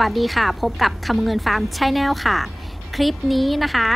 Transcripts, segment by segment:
วัสดีค่ะ พบกับคำเงินฟาร์ม channel ค่ะ คลิปนี้นะคะ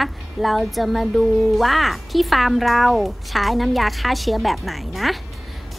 เราจะมาดูว่าที่ฟาร์มเราใช้น้ำยาฆ่าเชื้อแบบไหนนะ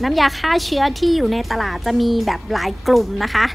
น้ำยาฆ่าเชื้อที่อยู่ในตลาดจะมีแบบหลายกลุ่มนะคะ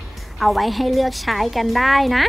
เอาไว้ให้เลือกใช้กันได้นะ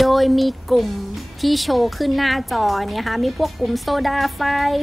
โดยมีกลุ่มที่โชว์ขึ้นหน้าจอเนี่ยค่ะมีพวกกลุ่มโซดาไฟ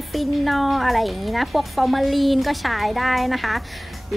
ฟีนอลอะไรอย่างนี้นะ พวกฟอร์มาลีนก็ใช้ได้นะคะ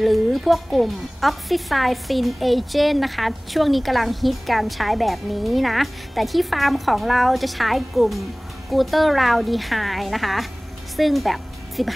หรือพวกกลุ่ม oxidizing agent นะคะ ช่วงนี้กำลังฮิตการใช้แบบนี้นะ แต่ที่ฟาร์มของเราจะใช้กลุ่ม glutaraldehyde นะคะ ซึ่งแบบ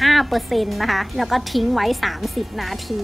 15%นะคะ แล้วก็ทิ้งไว้ 30 นาที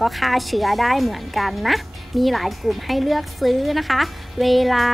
ก็ฆ่าเชื้อได้เหมือนกันนะ มีหลายกลุ่มให้เลือกซื้อนะคะ เวลา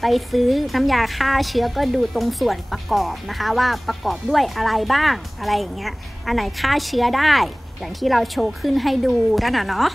ไปซื้อน้ำยาฆ่าเชื้อก็ดูตรงส่วนประกอบนะคะ ว่าประกอบด้วยอะไรบ้างอะไรอย่างเงี้ย อันไหนฆ่าเชื้อได้ อย่างที่เราโชว์ขึ้นให้ดูนั่นน่ะเนาะ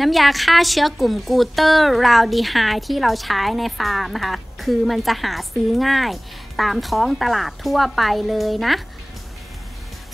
น้ำยาฆ่าเชื้อกลุ่มกูเตอร์ราวดีไฮที่เราใช้ในฟาร์มนะคะ คือมันจะหาซื้อง่ายตามท้องตลาดทั่วไปเลยนะ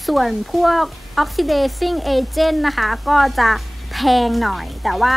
ส่วนพวก oxidizing agent นะคะ ก็จะแพงหน่อย แต่ว่า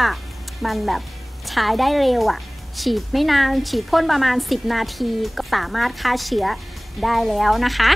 มันแบบใช้ได้เร็วอะ่ะ ฉีดไม่นาน ฉีดพ่นประมาณ 10 นาทีก็สามารถฆ่าเชื้อได้แล้วนะคะ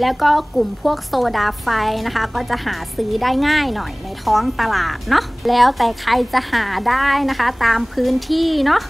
แล้วก็กลุ่มพวกโซดาไฟนะคะ ก็จะหาซื้อได้ง่ายหน่อยในท้องตลาดเนาะแล้วแต่ใครจะหาได้นะคะตามพื้นที่เนาะ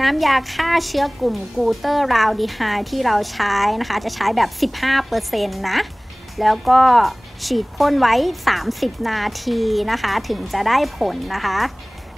น้ำยาฆ่าเชื้อกลุ่ม glutaraldehyde ที่เราใช้นะคะ จะใช้แบบ 15%นะ แล้วก็ฉีดพ่นไว้ 30 นาทีนะคะ ถึงจะได้ผลนะคะ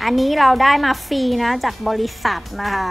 อันนี้เราได้มาฟรีนะจากบริษัทนะคะ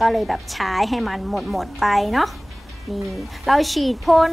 ก็เลยแบบใช้ให้มันหมดหมดไปเนาะ นี่ เราฉีดพ่น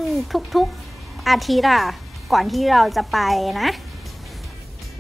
ทุกๆอาทิตย์อะก่อนที่เราจะไปนะ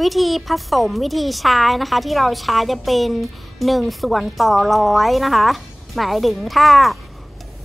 วิธีผสมวิธีใช้นะคะ ที่เราใช้จะเป็น1ส่วนต่อร้อยนะคะ หมายถึงถ้า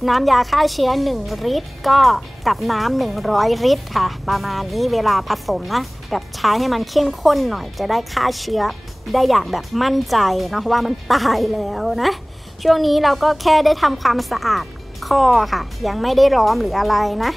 น้ำยาฆ่าเชื้อ 1 ลิตร ก็กับน้ำ100 ลิตรค่ะ ประมาณนี้เวลาผสมนะ แบบใช้ให้มันเข้มข้นหน่อยจะได้ฆ่าเชื้อได้อย่างแบบมั่นใจเนาะว่ามันตายแล้วนะ ช่วงนี้เราก็แค่ได้ทำความสะอาด ข้อค่ะ ยังไม่ได้ร้อมหรืออะไรนะ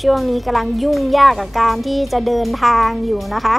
ช่วงนี้กำลังยุ่งยากกับการที่จะเดินทางอยู่นะคะ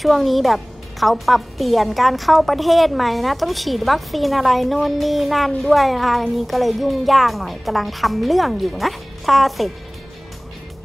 ช่วงนี้แบบเขาปรับเปลี่ยนการเข้าประเทศใหม่นะ ต้องฉีดวัคซีนอะไรโน่นนี่นั่นด้วยนะคะอันนี้ก็เลยยุ่งยากหน่อยกำลังทำเรื่องอยู่นะ ถ้าเสร็จ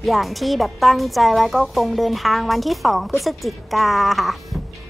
อย่างที่แบบตั้งใจไว้ก็คงเดินทางวันที่ 2 พฤศจิกาค่ะ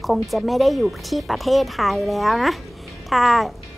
คงจะไม่ได้อยู่ที่ประเทศไทยแล้วนะ ถ้า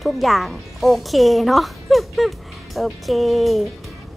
ทุกอย่างโอเคเนาะ โอเค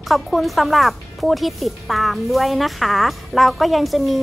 ขอบคุณสำหรับผู้ที่ติดตามด้วยนะคะ เราก็ยังจะมี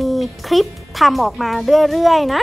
คลิปทำออกมาเรื่อยๆนะ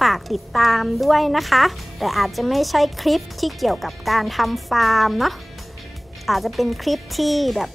ฝากติดตามด้วยนะคะ แต่อาจจะไม่ใช่คลิปที่เกี่ยวกับการทำฟาร์มเนาะอาจจะเป็นคลิปที่แบบ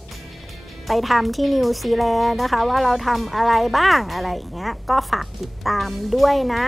ไปทำที่นิวซีแลนด์นะคะ ว่าเราทำอะไรบ้างอะไรอย่างเงี้ยก็ฝากติดตามด้วยนะ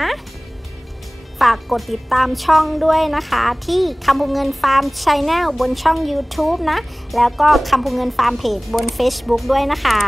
ฝากกดติดตามช่องด้วยนะคะ ที่คำพูเงินฟาร์มชแนลบนช่อง YouTube นะ แล้วก็คำพูเงินฟาร์มเพจบน Facebook ด้วยนะคะ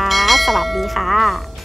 สวัสดีค่ะ